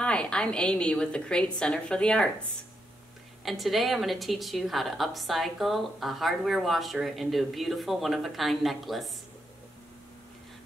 Hi, I'm Amy with the Create Center for the Arts. And today I'm going to teach you how to upcycle a hardware washer into a beautiful one-of-a-kind necklace.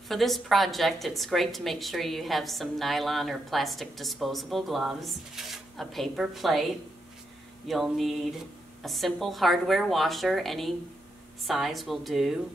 For this project, it's great to make sure you have some nylon or plastic disposable gloves, a paper plate, you'll need a simple hardware washer, any size will do,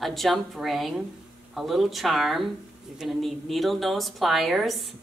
a jump ring, a little charm, you're going to need needle nose pliers,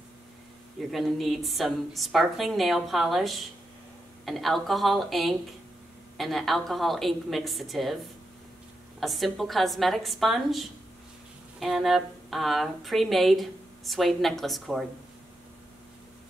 you're going to need some sparkling nail polish, an alcohol ink, and an alcohol ink mixative, a simple cosmetic sponge, and a uh, pre-made suede necklace cord.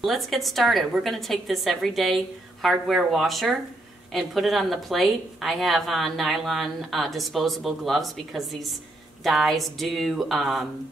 Let's get started. We're going to take this everyday hardware washer and put it on the plate. I have on nylon uh, disposable gloves because these dyes do um,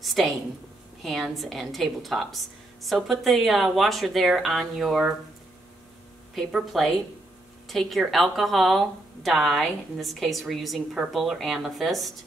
stain hands and tabletops. So put the uh, washer there on your paper plate. Take your alcohol dye, in this case we're using purple or amethyst.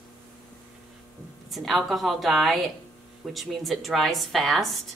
It's an alcohol dye, which means it dries fast.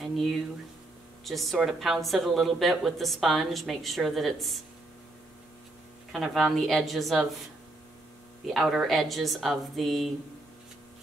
And you just sort of pounce it a little bit with the sponge, make sure that it's kind of on the edges of, the outer edges of the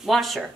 washer.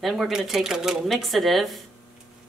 Then we're going to take a little mixative,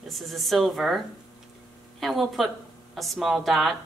this is a silver, and we'll put a small dot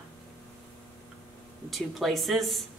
in two places,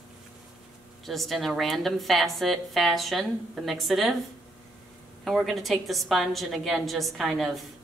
just in a random facet fashion, the mixative. And we're going to take the sponge and again just kind of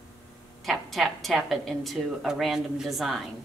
tap, tap, tap it into a random design.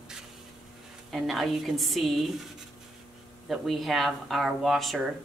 And now you can see that we have our washer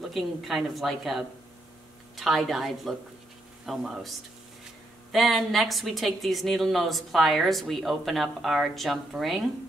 looking kind of like a tie-dyed look almost. Then next we take these needle nose pliers, we open up our jump ring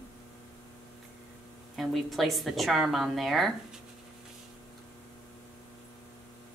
and we place the charm on there.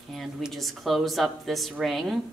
And we just close up this ring,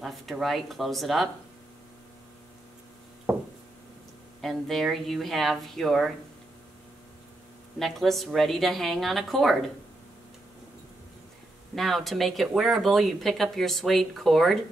left to right, close it up. And there you have your necklace ready to hang on a cord. Now to make it wearable, you pick up your suede cord,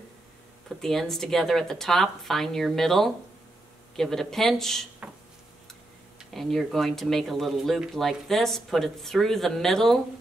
put the ends together at the top, find your middle, give it a pinch, and you're going to make a little loop like this, put it through the middle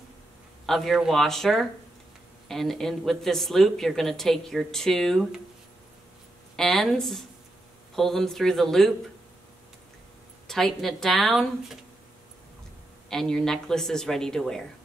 of your washer, and in, with this loop you're going to take your two ends, pull them through the loop, tighten it down, and your necklace is ready to wear.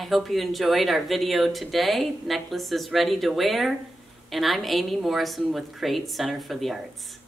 I hope you enjoyed our video today. Necklace is ready to wear. And I'm Amy Morrison with Create Center for the Arts.